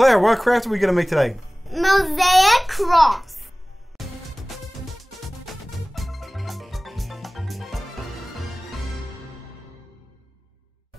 Clare, what craft are we gonna make today? Mosaic cross.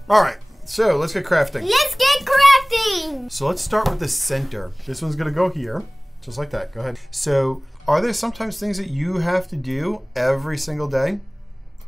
All right, so let's get crafting. Let's get crafting. So let's start with the center. This one's gonna go here, just like that. Go ahead. So, are there sometimes things that you have to do every single day?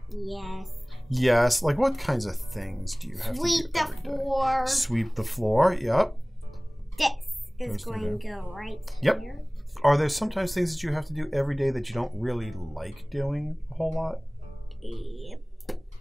Yes. Yes. Like what kinds of things do you have Sweep to do Sweep the every day? floor. Sweep the floor. Yep. This is going to go right Yep. here. Are there sometimes things that you have to do every day that you don't really like doing a whole lot? Yep.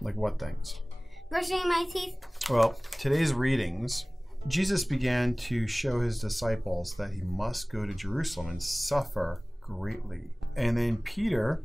Like what things? Brushing my teeth. Well, today's readings, Jesus began to show his disciples that he must go to Jerusalem and suffer greatly. And then Peter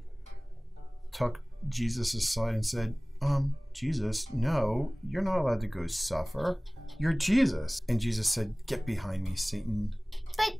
took Jesus aside and said, Um, Jesus, no, you're not allowed to go suffer. You're Jesus. And Jesus said, Get behind me, Satan. But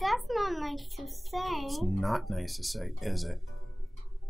that's not nice to say. It's not nice to say, is it?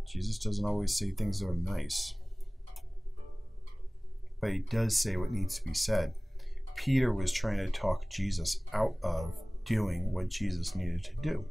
Jesus doesn't always say things that are nice. But he does say what needs to be said. Peter was trying to talk Jesus out of doing what Jesus needed to do.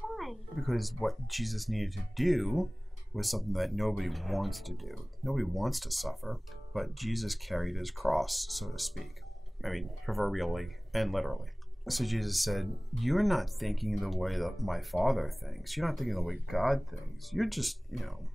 Why? Because what Jesus needed to do was something that nobody wants to do. Nobody wants to suffer, but Jesus carried his cross, so to speak. I mean, proverbially and literally. So Jesus said, You're not thinking the way that my Father thinks. You're not thinking the way God thinks. You're just, you know,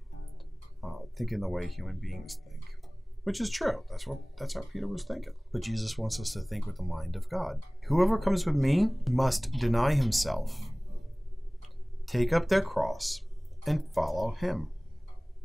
uh, thinking the way human beings think. Which is true. That's what that's how Peter was thinking. But Jesus wants us to think with the mind of God. Whoever comes with me must deny himself, take up their cross, and follow him.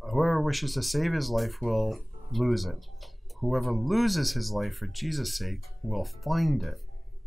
Whoever wishes to save his life will lose it. Whoever loses his life for Jesus' sake will find it.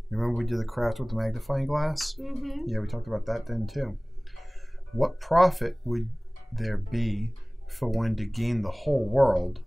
Remember we did the craft with the magnifying glass? Mm-hmm. Yeah, we talked about that then too. What profit would there be for one to gain the whole world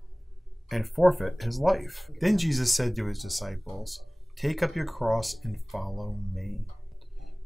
and forfeit his life? Then Jesus said to his disciples, Take up your cross and follow me.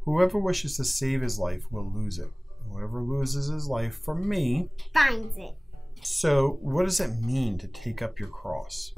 Whoever wishes to save his life will lose it. Whoever loses his life for me. Finds it. So, what does it mean to take up your cross?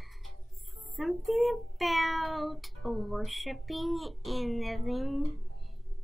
Something about worshiping and living,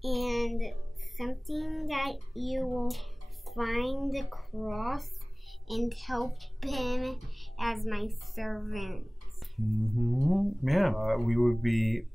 and something that you will find the cross and help him as my servant. hmm Yeah, uh, we would be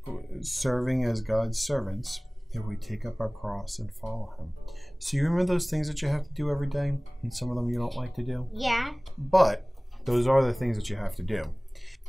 serving as God's servants if we take up our cross and follow Him. So you remember those things that you have to do every day, and some of them you don't like to do, Yeah, but those are the things that you have to do.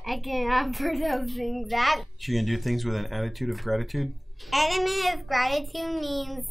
I can offer those things that. So you can do things with an attitude of gratitude. Attitude of gratitude means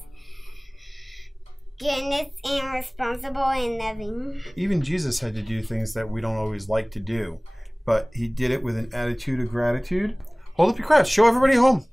goodness and responsible and loving. Even Jesus had to do things that we don't always like to do, but He did it with an attitude of gratitude. Hold up your crafts. Show everybody home.